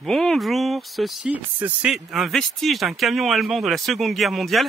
Bonjour, ceci c'est un vestige d'un camion allemand de la Seconde Guerre mondiale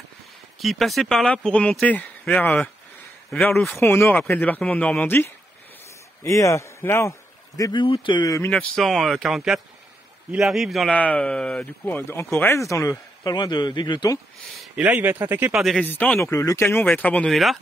qui passait par là pour remonter vers, euh, vers le front au nord après le débarquement de Normandie. Et euh, là, début août 1944, euh, il arrive dans la, du coup, en Corrèze, dans le pas loin d'Aigleton. Et là, il va être attaqué par des résistants et donc le, camion va être abandonné là.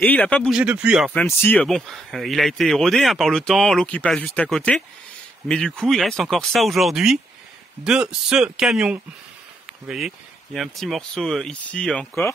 Et il n'a pas bougé depuis. Alors même si, bon, il a été érodé hein, par le temps, l'eau qui passe juste à côté. Mais du coup, il reste encore ça aujourd'hui de ce camion. Vous voyez, il y a un petit morceau euh, ici encore.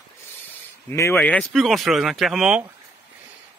Mais ouais, il reste plus grand chose, hein, clairement.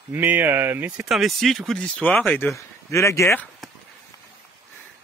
Mais, euh, c'est un vestige du coup de l'histoire et de, la guerre.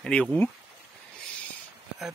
Les roues. Hop.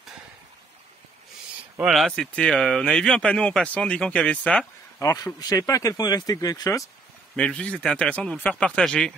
Voilà, c'était. Euh, on avait vu un panneau en passant indiquant qu'il y avait ça. Alors je, ne savais pas à quel point il restait quelque chose, mais je me suis dit que c'était intéressant de vous le faire partager.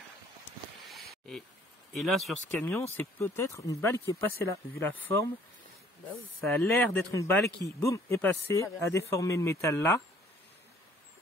Et là, sur ce camion, c'est peut-être une balle qui est passée là. Vu la forme, bah ça a l'air d'être une balle qui, boum, est passée, a déformé le métal là,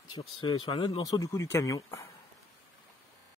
sur, ce, sur un autre morceau du coup du camion.